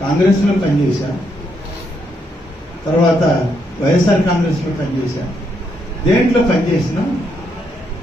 కాంగ్రెస్లో పనిచేశా. తర్వాత వైఎస్ఆర్ కాంగ్రెస్లో పనిచేశా. దేంట్లో పనిచేసినా?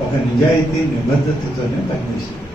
ఒక నిజాయితీ నిబద్ధతతోనే పనిచేశాను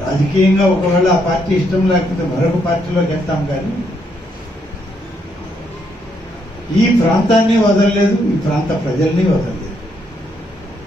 రాజకీయంగా ఒకవేళ ఆ పార్టీ ఇష్టం లేకపోతే మరొక పార్టీలోకి వెళ్తాం కానీ ఈ ప్రాంతాన్ని వదలలేదు ఈ ప్రాంత ప్రజల్ని వదలలేదు.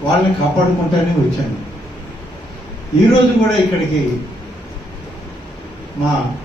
వాళ్ళని కాపాడుకుంటానే వచ్చాను. ఈరోజు కూడా ఇక్కడికి మా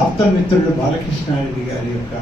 ఆప్తమిత్రుడు బాలకృష్ణారెడ్డి గారి యొక్క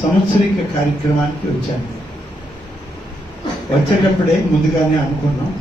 సంవత్సరిక కార్యక్రమానికి వచ్చాను. వచ్చేటప్పుడే ముందుగానే అనుకున్నాం.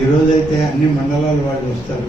ఈ రోజైతే అన్ని మండలాల వాళ్ళు వస్తారు.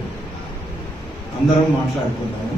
అందరం మాట్లాడుకున్నాము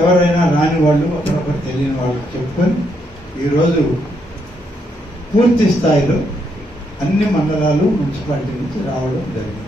ఎవరైనా రాని వాళ్ళు ఒకరొకరు తెలియని వాళ్ళు చెప్పుకొని ఈరోజు పూర్తి స్థాయిలో అన్ని మండలాలు మున్సిపాలిటీ నుంచి రావడం జరిగింది.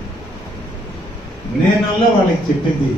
నేనల్లా వాళ్ళకి చెప్పింది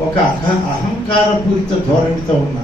ఒక అహ అహంకారపూరిత ధోరణితో ఉన్న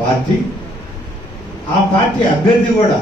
పార్టీ ఆ పార్టీ అభ్యర్థి కూడా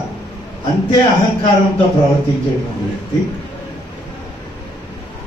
అంతే అహంకారంతో ప్రవర్తించేటువంటి వ్యక్తి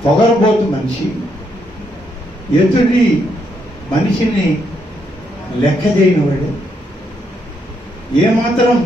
పొగరబోతు మనిషి ఎదుటి మనిషిని లెక్క చేయనివాడు ఏమాత్రం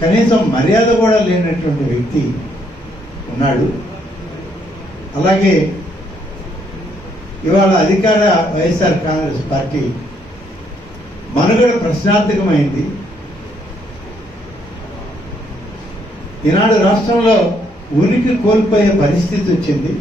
కనీసం మర్యాద కూడా లేనటువంటి వ్యక్తి ఉన్నాడు. అలాగే ఇవాళ అధికార వైఎస్ఆర్ కాంగ్రెస్ పార్టీ మనుగడ ప్రశ్నార్థకమైంది. ఈనాడు రాష్ట్రంలో ఉనికి కోల్పోయే పరిస్థితి వచ్చింది.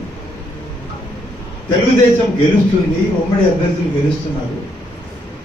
తెలుగుదేశం గెలుస్తుంది ఉమ్మడి అభ్యర్థులు గెలుస్తున్నారు.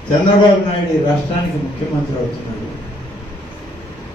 చంద్రబాబు నాయుడు రాష్ట్రానికి ముఖ్యమంత్రి అవుతున్నాడు.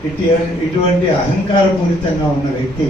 ఇటు ఇటువంటి అహంకారపూరితంగా ఉన్న వ్యక్తి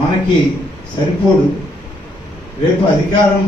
మనకి సరిపోడు. రేపు అధికారం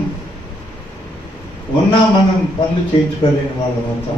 ఉన్నా మనం పనులు చేయించుకోలేని వాళ్ళ మొత్తం